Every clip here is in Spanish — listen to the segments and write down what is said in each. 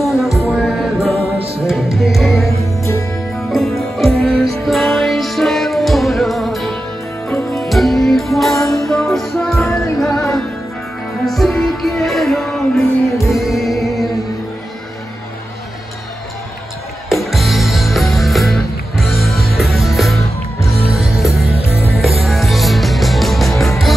solo puedo sentir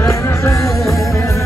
Nacer,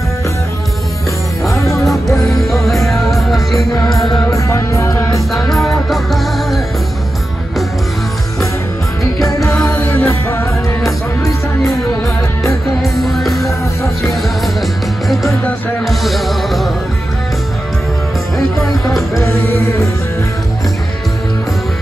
a no cuento de ala, si nada va española, hasta la toca y que nadie me pare la sonrisa ni el lugar que tengo en la sociedad. Encuentras de mejor, encuentras pedir,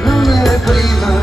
no me deprima,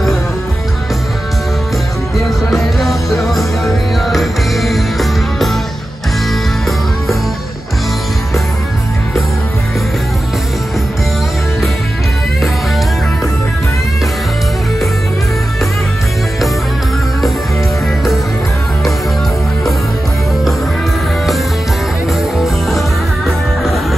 si pienso en el otro, en la.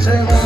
say